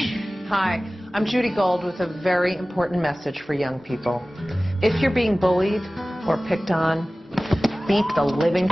Hi, I'm Judy Gold with a very important message for young people. If you're being bullied or picked on, beat the living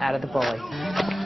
out of the bully.